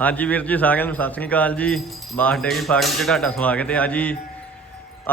ਹਾਂਜੀ ਵੀਰ ਜੀ ਸਾਰਿਆਂ ਨੂੰ ਸਤਿ ਸ੍ਰੀ ਅਕਾਲ ਜੀ। ਬਾਸ ਡੇਰੀ ਫਾਰਮ 'ਚ ਤੁਹਾਡਾ ਸਵਾਗਤ ਹੈ ਜੀ।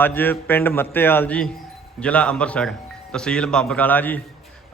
ਅੱਜ ਪਿੰਡ ਮੱਤੇਵਾਲ ਜੀ ਜ਼ਿਲ੍ਹਾ ਅੰਮ੍ਰਿਤਸਰ ਤਹਿਸੀਲ ਬੰਬਕਾਲਾ ਜੀ।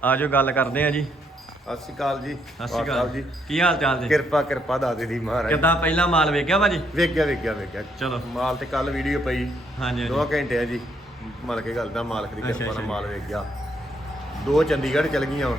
ਆਜੋ ਗੱਲ ਕਰਦੇ ਆ ਜੀ। ਸਤਿ ਸ਼੍ਰੀ ਅਕਾਲ ਜੀ ਸਤਿ ਸ਼੍ਰੀ ਅਕਾਲ ਜੀ। ਕੀ ਹਾਲ ਚਾਲ ਜੀ? ਕਿਰਪਾ ਕਿਰਪਾ ਦਾਦੇ ਦੀ ਮਹਾਰਾਜ। ਕਿੱਦਾਂ ਪਹਿਲਾ ਮਾਲ ਵੇਖਿਆ ਭਾਜੀ ਵੇਖ ਗਿਆ ਵੇਖ ਗਿਆ ਵੇਖ ਗਿਆ ਚਲੋ। ਮਾਲ ਤੇ ਕੱਲ ਵੀਡੀਓ ਪਈ। ਹਾਂਜੀ ਦੋ ਘੰਟੇ ਆ ਜੀ। ਮਲ ਕੇ ਗੱਲ ਦਾ ਮਾਲਕ ਦੀ ਕਿਰਪਾ ਨਾਲ। ਮਾਲ ਵੇਖ ਗਿਆ ਦੋ ਚੰਡੀਗੜ੍ਹ ਚਲ ਗਈਆਂ ਹੁਣ।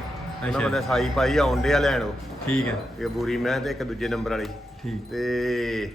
ਉਹਨਾਂ। ਬੰਦੇ ਸਾਈ ਪਾਈ ਆਉਂਦੇ ਆ ਲੈਣ ਉਹ। ਠੀਕ ਹੈ। ਇਹ ਬੂਰੀ ਮੈਂ ਤੇ ਇੱਕ ਦੂਜੇ ਨੰਬਰ ਵਾਲੀ। ਠੀਕ। ਤੇ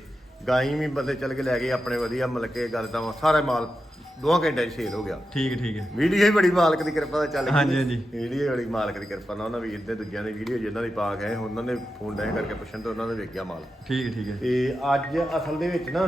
ਗਾਈ ਵੀ ਬੰਦੇ ਚਲ ਕੇ ਲੈ ਗਏ ਆਪਣੇ ਵਧੀਆ ਮਲ ਕੇ ਗੱਲ ਦਾ ਸਾਰਾ ਮਾਲ ਦੋ ਘੰਟੇ 'ਚ ਸੇਲ ਹੋ ਗਿਆ। ਠੀਕ ਠੀਕ ਹੈ। ਵੀਡੀਓ ਹੀ ਬੜੀ ਮਾਲਕ ਦੀ ਕਿਰਪਾ ਨਾਲ ਚੱਲ ਗਈ। ਹਾਂਜੀ, ਹਾਂਜੀ। ਵੀਡੀਓ ਬੜੀ ਮਾਲਕ ਦੀ ਕਿਰਪਾ ਨਾਲ ਉਹਨਾਂ ਵੀ ਇੱਦੇ ਦੂਜਿਆਂ ਦੀ ਵੀਡੀਓ ਜਿਨ੍ਹਾਂ ਦੀ ਪਾ ਗਏ ਉਹਨਾਂ ਨੇ ਫੋਨ ਡਾਇ ਕਰਕੇ ਪੁੱਛਣ ਤੇ ਉਹਨਾਂ ਨੇ ਵੇਖਿਆ ਮਾਲ। ਠੀਕ ਠੀਕ ਹੈ। ਤੇ ਅੱਜ ਅਸਲ ਦੇ ਵਿੱਚ ਨਾ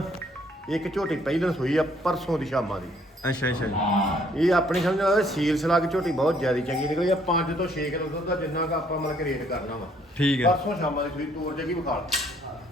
ਇੱਕ ਝੋਟੀ ਪਹਿਲਾਂ ਸੋਈ ਆ ਪਰਸੋਂ ਦੀ ਸ਼ਾਮਾਂ ਦੀ। ਅੱਛਾ ਅੱਛਾ ਜੀ। ਇਹ ਆਪਣੀ ਸਮਝ ਨਾਲ ਸੀਲ ਸਲਾਗ ਝੋਟੀ ਬਹੁਤ ਜ਼ਿਆਦਾ ਚੰਗੀ ਨਿਕਲੀ ਆ। 5 ਤੋਂ 6 ਕਿਲੋ ਦੁੱਧ ਦਾ ਜਿੰਨਾ ਕ ਆਪਾਂ ਮਤਲਬ ਕਿ ਰੇਟ ਕਰਨਾ ਵਾ। ਠੀਕ ਹੈ। ਪਰਸੋਂ ਸ਼ਾਮਾਂ ਦੀ ਸੋਈ ਤੋੜ ਜੇਗੀ ਵਿਖਾਲ।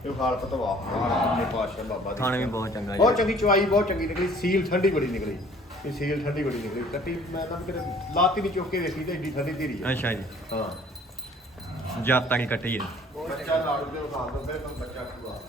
ਇਹ ਵਿਖਾਲ ਪਤਵਾ। ਆਪਣੇ ਪਾਸ਼ਾ ਬਾਬਾ ਦੀ ਖਾਣੇ ਵੀ ਬਹੁਤ ਚੰਗਾ ਬਹੁਤ ਜੀ ਚੰਗੀ ਚਵਾਈ ਬਹੁਤ ਚੰਗੀ ਨਿਕਲੀ। ਸੀਲ ਠੰਡੀ ਬੜੀ ਨਿਕਲੀ। ਇਹ ਸੀਲ ਠੰਡੀ ਬੜੀ ਨਿਕਲੀ। ਕੱਟੀ ਮੈਂ ਤਾਂ ਕਿਤੇ ਲਾਤੀ ਨਹੀਂ ਚੁੱਕ ਕੇ ਵੇਖੀ ਤੇ ਏਡੀ ਠੰਡੀ ਧੀਰੀ ਆ। ਅੱਛਾ ਜੀ। ਹਾਂ। ਜਾਤਾਂ ਦੀ ਕੱਟੀ ਹੈ ਬੱਚਾ ਲਾੜੂ ਦੇ ਵਿਖਾਲ ਦੋ ਫਿਰ ਬੱਚਾ ਖੁਆ।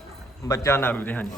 ਬੱਚਾ ਨਾਗੂ ਦੇ ਹਾਂਜੀ।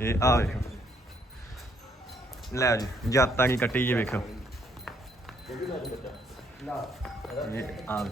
ਇਹ ਆ ਵੇਖੋ। ਲੈ ਜੀ ਜਾਤਾਂ ਦੀ ਕੱਟੀ ਜੀ ਵੇਖੋ। ਇਹ ਆ।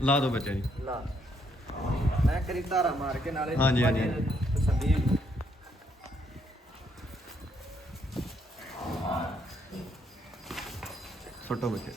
ਲਾ ਦੋ ਬੱਚਾ ਜੀ। ਲਾ। ਮੈਂ ਕਰੀ ਧਾਰਾ ਮਾਰ ਕੇ ਨਾਲੇ ਹਾਂਜੀ, ਹਾਂਜੀ, ਹੋਈ। ਛੋਟੋ ਬੱਚੇ।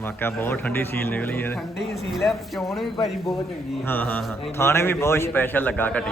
ਵਾਕਿਆ ਬਹੁਤ ਠੰਡੀ ਸੀਲ ਨਿਕਲੀ ਇਹਦੇ। ਠੰਡੀ ਸੀਲ ਹੈ ਚੋਣ ਵੀ ਭਾਜੀ ਬਹੁਤ ਚੰਗੀ ਹੈ ਹਾਂ ਹਾਂ। ਹਾਂ ਥਾਣੇ ਵੀ ਬਹੁਤ ਸਪੈਸ਼ਲ ਲੱਗਾ ਕੱਟੀ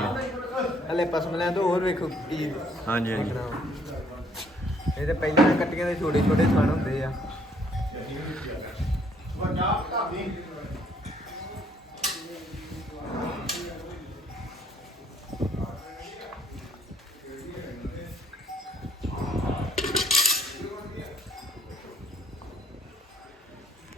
ਹਲੇ ਪਸਮਲਿਆਂ ਤੋਂ ਹੋਰ ਵੇਖੋ ਕੀ ਹਾਂਜੀ ਹਾਂਜੀ। ਇਹ ਤੇ ਪਹਿਲਾਂ ਕੱਟੀਆਂ ਦੇ ਛੋਟੇ ਛੋਟੇ ਥਣ ਹੁੰਦੇ ਆ।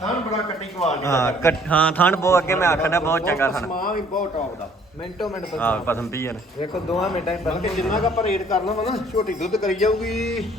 ਥਾਨ ਬੜਾ ਕੱਟੀ ਕੁਆਲਿਟੀ ਹਾਂ ਕੱਟ- ਹਾਂ ਥਣ ਬਹੁਤ ਅੱਗੇ ਮੈਂ ਆਖਦਾ ਬਹੁਤ ਚੰਗਾ ਥਣ। ਸਮਾਂ ਵੀ ਬਹੁਤ ਟੌਪ ਦਾ। ਮਿੰਟੋ ਮਿੰਟ ਹਾਂ ਬਸ ਪਸੰਦ ਹੀ ਯਾਰ ਵੇਖੋ ਦੋਵਾਂ ਮਿੰਟਾਂ ਚ ਬਲਕਿ ਬਸ। ਜਿੰਨਾ ਕ ਆਪਾਂ ਰੇਟ ਕਰਨਾ ਵਾ ਨਾ ਛੋਟੀ ਦੁੱਧ ਕਰੀ ਜਾਊਗੀ।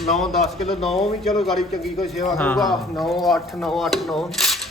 9-10 ਕਿਲੋ 9 ਵੀ ਚਲੋ ਗਾੜੀ ਚੰਗੀ ਕੋਈ ਸੇਵਾ ਹਾਂ, ਕਰੂਗਾ। ਹਾਂ। 9 8 9 8 9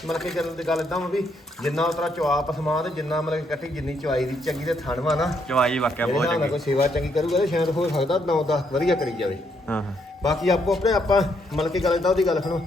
ਮਤਲਬ ਕਿ ਦੀ ਗੱਲ ਇਦਾਂ ਵਾ ਵੀ ਜਿੰਨਾ ਉਤਰਾ ਚੁਆਪ ਸਮਾਂ ਤੇ ਜਿੰਨਾ ਮਤਲਬ ਕਿ ਕੱਟੀ ਜਿੰਨੀ ਚੁਆਈ ਦੀ ਚੰਗੀ ਤੇ ਥਣ ਵਾ ਨਾ। ਚਵਾਈ ਵਾਕਿਆ ਬਹੁਤ ਇਹਦੇ ਨਾਲ ਚੰਗੀ। ਕੋਈ ਸੇਵਾ ਚੰਗੀ ਕਰੂਗਾ ਤੇ ਸ਼ਾਇਦ ਹੋ ਸਕਦਾ 9-10 ਵਧੀਆ ਕਰੀ ਜਾਵੇ। ਹਾਂ ਹਾਂ। ਬਾਕੀ ਆਪੋ ਆਪਣੇ ਆਪਾਂ ਮਤਲਬ ਕਿ ਗੱਲ ਇਦਾਂ ਉਹਦੀ ਗੱਲ ਸੁਣੋ।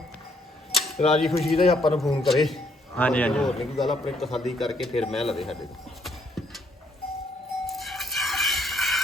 ਰਾਜੀ ਖੁਸ਼ੀ ਦਾ ਹੀ ਆਪਾਂ ਨੂੰ ਫੋਨ ਕਰੇ ਹਾਂਜੀ, ਹਾਂਜੀ। ਹੋਰ ਨਹੀਂ ਕੋਈ ਗੱਲ ਆਪਣੀ ਤਸੱਲੀ ਕਰਕੇ ਫਿਰ ਮੈਂ ਲਵੇ ਸਾਡੇ ਤੋਂ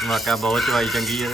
ਵਾਕਿਆ ਬਹੁਤ ਚਵਾਈ ਚੰਗੀ ਹੈ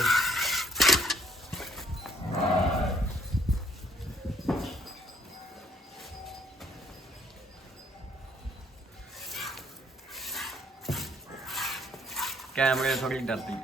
ਕੈਮਰੇ ਥੋੜੀ ਡਰਦੀ।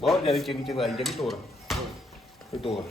ਬਹੁਤ ਜ਼ਿਆਦਾ ਚੰਗੀ ਜਿਹੜੀ ਤੋਰ ਇਹ ਤੋਰ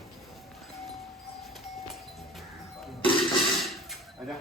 ਆਜਾ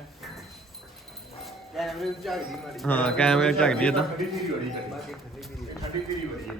ਕੈਮਰੇ ਝਾਕਦੀ ਮਾਰੀ ਹਾਂ ਕੈਮਰੇ ਝੱਕਦੀ ਏਦਾਂ ਠੰਡੀ ਧੀਰੀ ਬੜੀ ਹੈ ਬਾਕੀ ਠੰਡੀ ਧੀਰੀ ਹੈ। ਠੰਡੀ ਧੀਰੀ ਬੜੀ ਹੈ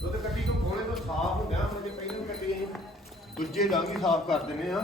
ਦੁੱਧ ਕੱਟੀ ਤੋਂ ਖੋਲੇ ਤੋਂ ਸਾਫ਼ ਹੁੰਦਾ ਮਤਲਬ ਪਹਿਲਾਂ ਕੱਟੀ ਅਸੀਂ ਦੂਜੇ ਡੰਗ ਹੀ ਸਾਫ਼ ਕਰ ਦਿੰਦੇ ਆ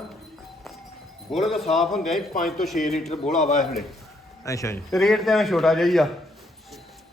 ਬੋਲੇ ਤਾਂ ਸਾਫ਼ ਹੁੰਦੇ ਆ 5 ਤੋਂ 6 ਲੀਟਰ ਬੋਲਾ ਵਾ ਇਹ ਵੇਲੇ ਅੱਛਾ ਜੀ ਤੇ ਰੇਟ ਤੇ ਐਵੇਂ ਛੋਟਾ ਜਿਹਾ ਹੀ ਆ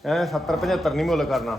ਐ 70 75 ਨਹੀਂ ਮੁੱਲ ਕਰਨਾ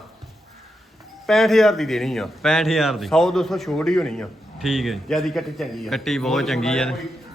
65000 ਦੀ ਦੇਣੀ ਆ। 65000 ਦੀ। 100 200 ਛੋੜ ਹੀ ਹੋਣੀ ਆ। ਠੀਕ ਹੈ। ਜਿਆਦੀ ਕੱਟੀ ਚੰਗੀ ਆ। ਕੱਟੀ ਬਹੁਤ ਚੰਗੀ ਹੈ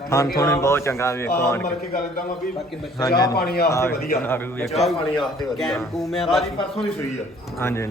ਥਣ ਥੋਣੇ ਬਹੁਤ ਚੰਗਾ ਵੇਖੋ ਆਹ ਆਣ ਮਰ ਕੇ ਕੇ ਗੱਲ ਇਦਾਂ ਵਾ ਵੀ ਬਾਕੀ ਬੱਚੇ- ਚਾਹ ਪਾਣੀ। ਆਸਤੇ ਵਧੀਆ। ਚਾਹ ਪਾਣੀ ਆਸਤੇ ਵਧੀਆ। ਕੈਮ ਕੂਮਿਆਂ ਬਾਕੀ। ਪਰਸੋਂ ਦੀ ਸੋਈ ਆ। ਹਾਂਜੀ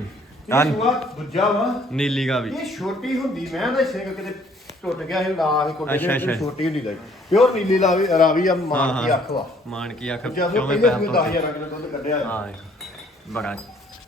ਹਾਂਜੀ। ਦੂਜਾ ਵਾ। ਨੀਲੀ ਗਾ ਵੀ। ਇਹ ਛੋਟੀ ਹੁੰਦੀ ਮੈਂ ਦਾ ਸਿੰਘ ਕਿਤੇ ਟੁੱਟ ਗਿਆ ਸੀ ਲਾ ਕੇ ਕੋਟੇ ਦੇ। ਛੋਟੀ ਹੁੰਦੀ ਦਾ ਪਿਓਰ ਨੀਲੀ ਲਾਵੀ ਰਾਵੀ ਆ ਮਾਨ ਕੀ ਅੱਖ ਵਾ। ਮਾਨ ਕੀ ਅੱਖ ਚੌਵੇਂ ਪੈਰ ਤੋਂ 10000 ਕਿਲੋ ਦੁੱਧ ਕੱਢਿਆ ਹਾਂ ਬੜਾ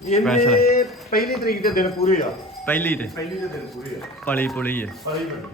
ਇਹਨੇ ਪਹਿਲੀ ਤਰੀਕ ਦੇ ਦਿਨ ਪੂਰੇ ਆ। ਪਹਿਲੀ ਤੇ। ਪਹਿਲੀ ਦੇ ਦਿਨ ਪੂਰੇ ਆ। ਪਲੀ ਪੁਲੀ ਹੈ। ਸਾਰੀ ਮੰਡੀ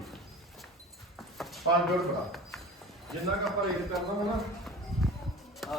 ਪੰਜ ਜੋੜ ਬੜਾ ਜਿੰਨਾ ਕ ਆਪਾਂ ਰੇਟ ਕਰਨਾ ਵਾ ਨਾ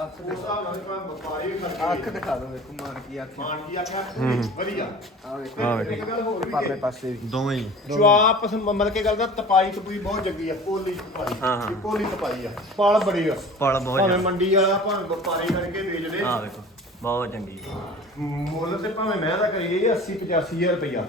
ਅੱਖ ਉਸ ਹਿਸਾਬ ਨਾਲ ਆਪਾਂ ਵਪਾਰੀ ਅੱਖ ਖਰਚੇ ਦਿਖਾ ਦਿਓ ਵੇਖੋ ਮਾਰ ਕੀ ਅੱਖ ਮਾਨ ਕੀ ਆਖਿਆ ਹੂੰ। ਵਧੀਆ। ਆ ਵੇਖੋ। ਆਹ ਵੇਖੋ। ਇੱਕ ਗੱਲ ਹੋਰ ਵੀ ਪਰਲੇ ਹੈ। ਪਾਸੇ ਵੀ। ਦੋਵੇਂ ਹੀ। ਚੁਆਪ ਮਤਲਬ ਕੇ ਗੱਲ ਦਾ ਤਪਾਈ ਤਪੂਈ ਬਹੁਤ ਜੱਗੀ ਆ ਪੋਲੀ ਤਪਾਈ। ਹਾਂ, ਹਾਂ। ਇਹ ਪੋਲੀ ਤਪਾਈ ਆ। ਪਾਲ ਬੜੀ ਆ। ਪਲ ਬਹੁਤ ਭਾਵੇਂ ਜ਼ਿਆਦਾ। ਮੰਡੀ ਵਾਲਾ ਭਾਵੇਂ ਵਪਾਰੀ ਕਰਕੇ ਵੇਚ ਦੇ ਹਾਂ ਵੇਖੋ। ਬਹੁਤ ਚੰਗੀ। ਹੈ। ਮੁੱਲ ਤੇ ਭਾਵੇਂ ਮੈਂ ਦਾ ਕਰੀਏ 80 85000 ਰੁਪਇਆ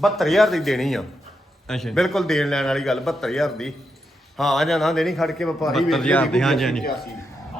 72000 ਦੀ ਦੇਣੀ ਆ। ਅੱਛਾ। ਬਿਲਕੁਲ ਦੇਣ ਲੈਣ ਵਾਲੀ ਗੱਲ 72000 ਦੀ। ਹਾਂ ਜਾਂ ਨਾ ਦੇਣੀ ਖੜ ਕੇ ਵਪਾਰੀ 72,000 ਦੀ, ਹਾਂਜੀ। ਹਾਂਜੀ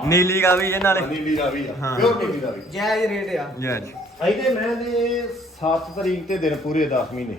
ਨੀਲੀ ਗਾ ਵੀ ਇਹ ਨਾਲੇ। ਨੀਲੀ ਦਾ ਵੀ ਆ। ਹਾਂ। ਪਿਓਰ ਨੀਲੀ ਦਾ ਵੀ। ਜਾਇਜ਼ ਰੇਟ ਆ। ਜੈ ਜੀ। ਇਹਦੇ ਮੈਂ ਦੇ 7 ਤਰੀਕ ਤੇ ਦਿਨ ਪੂਰੇ 10 ਮਹੀਨੇ।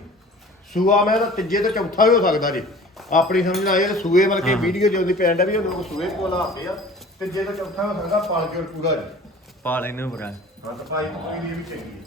ਸੂਆ ਮੈਂ ਤਾਂ ਤੀਜੇ ਤੇ ਚੌਥਾ ਵੀ ਹੋ ਸਕਦਾ ਜੀ। ਆਪਣੀ ਸਮਝ ਨਾਲ ਇਹ ਸੂਏ ਬਲਕਿ ਵੀਡੀਓ ਜੋ ਦੀ ਪੈਂਡ ਆ ਵੀ ਉਹ ਲੋਕ ਸੂਏ ਕੋਲ ਆਤੇ ਆ। ਤੀਜੇ ਤੇ ਚੌਥਾ ਹੋ ਸਕਦਾ ਪਾਲ ਕੇ ਪੂਰਾ ਜੀ। ਪਾ ਲੈਨੇ ਬਗਾ ਹਾਂ ਤਾਂ ਭਾਈ ਕੋਈ ਵੀ ਚੰਗੀ ਹੈ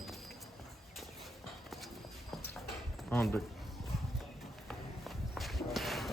ਹੁਣ ਤੇ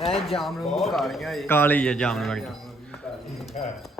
ਐ ਜਾਮ ਨੂੰ ਬਹੁਤ ਕਾਲੀਆਂ ਇਹ ਕਾਲੀ ਹੈ ਜਾਮਨ ਵਰਗੀ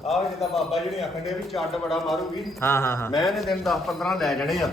ਆਹ ਜਿੱਦਾਂ ਬਾਬਾ ਜੀ ਨੇ ਆਖਣ ਦੇ ਵੀ ਚੱਡ ਬੜਾ ਮਾਰੂਗੀ। ਹਾਂ ਹਾਂ ਹਾਂ। ਮੈਂ ਇਹਨੇ ਦਿਨ 10 15 ਲੈ ਜਾਣੇ ਆ।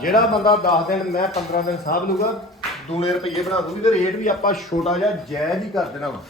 ਜਿਹੜਾ ਬੰਦਾ 10 ਦਿਨ ਮੈਂ 15 ਦਿਨ ਸਾਂਭ ਲੂਗਾ ਦੂਣੇ ਰੁਪਏ ਬਣਾ ਦੂਗੀ ਤੇ ਰੇਟ ਵੀ ਆਪਾਂ ਛੋਟਾ ਜਿਹਾ ਜਾਇਜ਼ ਹੀ ਕਰ ਦੇਣਾ ਵਾ।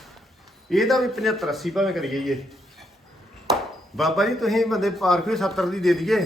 ਇਹਦਾ ਵੀ 75 80 ਭਾਵੇਂ ਕਰੀਏ ਜੀ। ਬਾਬਾ ਜੀ ਤੁਸੀਂ ਬੰਦੇ ਪਾਰਕ ਵੀ 70 ਦੀ ਦੇ ਦਈਏ।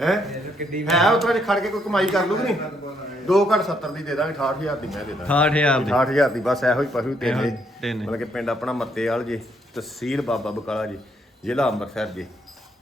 ਹੈ? ਹੈ ਉਤਰਾ ਜੇ ਖੜ ਕੇ ਕੋਈ ਕਮਾਈ ਕਰ ਲੂਗੀ ਨਹੀਂ? ਦੋ ਘੱਟ 70 ਦੀ ਦੇ ਦਾਂਗੇ 68000 ਦੀ ਮੈਂ ਦੇ ਦਾਂਗਾ। 68000 ਦੀ। 68000 ਦੀ ਬਸ ਇਹੋ ਹੀ ਪਸ਼ੂ ਤੇਨੇ। ਮਤਲਬ ਕਿ ਪਿੰਡ ਆਪਣਾ ਮੱਤੇਵਾਲ ਜੀ ਤਹਿਸੀਲ ਬਾਬਾ ਬਕਾਲਾ ਜੀ ਜ਼ਿਲ੍ਹਾ ਅੰਮ੍ਰਿਤਸਰ ਜੀ।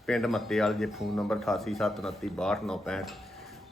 ਪਿੰਡ ਮੱਤੇਵਾਲ ਜੀ ਫੋਨ ਨੰਬਰ 8879262965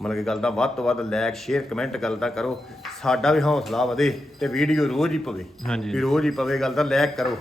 ਮਤਲਬ ਕਿ ਗੱਲ ਦਾ ਵੱਧ ਤੋਂ ਵੱਧ ਲਾਇਕ ਸ਼ੇਅਰ ਕਮੈਂਟ ਗੱਲ ਦਾ ਕਰੋ। ਸਾਡਾ ਵੀ ਹੌਸਲਾ ਵਧੇ ਤੇ ਵੀਡੀਓ ਰੋਜ਼ ਹੀ ਪਵੇ। ਵੀ ਰੋਜ਼ ਹੀ ਪਵੇ ਗੱਲ ਦਾ ਲਾਇਕ ਕਰੋ।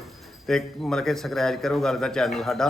ਤੇ ਮਤਲਬ ਕਿ ਸਬਸਕ੍ਰਾਈਬ ਕਰੋ ਗੱਲ ਦਾ ਚੈਨਲ ਸਾਡਾ।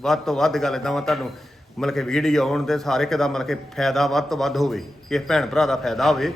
ਵੱਧ ਤੋਂ ਵੱਧ ਗੱਲ ਇਦਾਂ ਵਾ ਤੁਹਾਨੂੰ ਮਤਲਬ ਕਿ ਵੀਡੀਓ ਆਉਣ ਤੇ ਸਾਰੇ ਇੱਕ ਦਾ ਮਤਲਬ ਕਿ ਫਾਇਦਾ ਵੱਧ ਤੋਂ ਵੱਧ ਹੋਵੇ ਕਿਸੇ ਭੈਣ ਭਰਾ ਦਾ ਫਾਇਦਾ ਹੋਵੇ।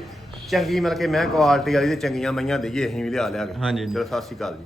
ਚੰਗੀ ਮਤਲਬ ਕਿ ਮੈਂ ਕੁਆਲਿਟੀ ਵਾਲੀ ਤੇ ਚੰਗੀਆਂ ਮਈਆਂ ਦਈਏ ਅਸੀਂ ਵੀ ਲਿਆ ਲਿਆ ਕੇ। ਹਾਂਜੀ। ਚਲੋ ਸਤਿ ਸ਼੍ਰੀ ਅਕਾਲ ਜੀ।